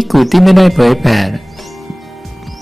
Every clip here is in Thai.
ภิกขุที่ไม่ได้เผยแผ่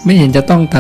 ไม่เห็นจะต้องท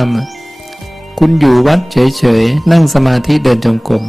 ำคุณอยู่วัดเฉยๆ นั่งสมาธิเดินจงกรม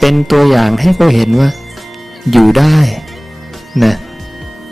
เป็นตัวอย่างให้เขาเห็นว่า อยู่ได้นะ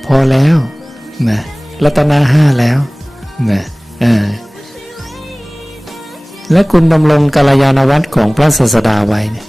พอแล้วนะรัตนาห้าแล้วนะอ่าและคุณดำรงกัลยาณวัตรของพระศาสดาไว้เนี่ย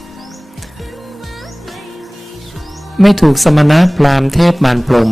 ไม่ถูกสมณะพราหมณ์เทพมารพรม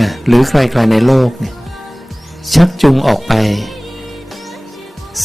นะหรือใครๆในโลกเนี่ยชักจูงออกไป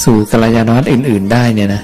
สู่กัลยาณวัตรอื่น ๆ ได้เนี่ยนะ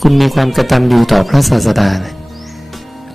คุณมีความกระตัญญูต่อพระศาสดาเลย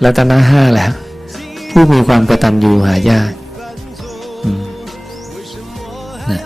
รัตนะห้าแล้ว ผู้มีความกระตัญญูหายากอืมนะ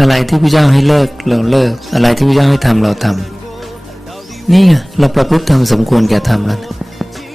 อะไรที่พระเจ้าให้เลิกเราเลิก อะไรที่พระเจ้าให้ทำเราทำนี่ไงเราประพฤติธรรมสมควรแก่ธรรมแล้ว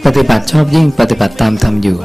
ปฏิบัติชอบยิ่งปฏิบัติตามธรรมอยู่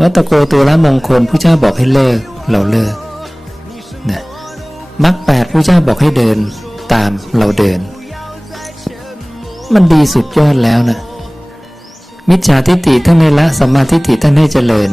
วัตโกตัวละมงคลผู้เจ้าบอกให้เลิก เราเลิกนะมรรคแปดผู้เจ้าบอกให้เดินตามเราเดิน มันดีสุดยอดแล้วนะมิจฉาทิฏฐิท่านให้ละสัมมาทิฏฐิท่านให้เจริญ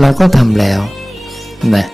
เราก็ทำแล้วนะ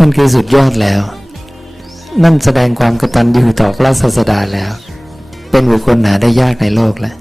มันคือสุดยอดแล้ว นั่นแสดงความกตัญญูต่อพระศาสดาแล้ว เป็นบุคคลหาได้ยากในโลกแล้ว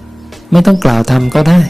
ไม่ต้องกล่าวทำก็ได้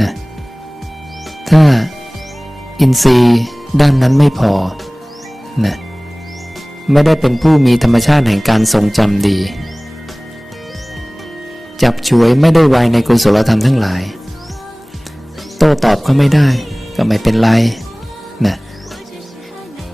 นะ ถ้าอินทรีย์ด้านนั้นไม่พอนะไม่ได้เป็นผู้มีธรรมชาติแห่งการทรงจำดี จับฉวยไม่ได้ไวในกุศลธรรมทั้งหลาย โต้ตอบก็ไม่ได้ก็ไม่เป็นไรนะ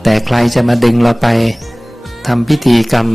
แต่ใครจะมาดึงเราไปทำพิธีกรรม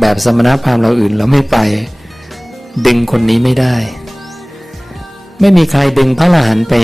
แบบสมณพราหมณ์เราอื่นเราไม่ไป ดึงคนนี้ไม่ได้ ไม่มีใครดึงพระอรหันต์ไป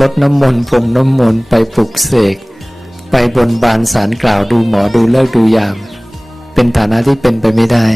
ลดน้ำมนต์พรมน้ำมนต์ไปปลุกเสก ไปบนบานสารกล่าวดูหมอดูเลิกดูยาม เป็นฐานะที่เป็นไปไม่ได้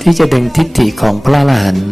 ที่จะดึงทิฏฐิของพระอรหันต์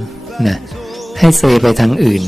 นะให้เซไปทางอื่น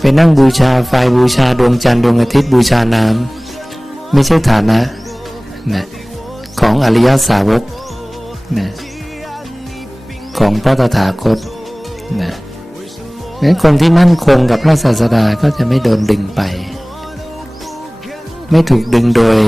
ไปนั่งบูชาไฟบูชาดวงจันทร์ดวงอาทิตย์บูชาน้ำไม่ใช่ฐานะนะของอริยสาวกนะของพระตถาคตนะ นั้นคนที่มั่นคงกับพระศาสดาก็จะไม่โดนดึงไป ไม่ถูกดึงโดย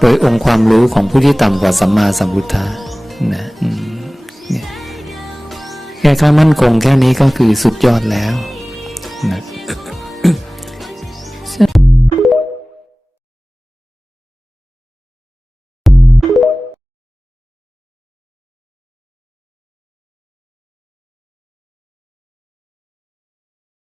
โดยองค์ความรู้ของผู้ที่ต่ำกว่าสัมมาสัมพุทธะนะแค่ข้ามั่นคงแค่นี้ก็คือสุดยอดแล้วนะ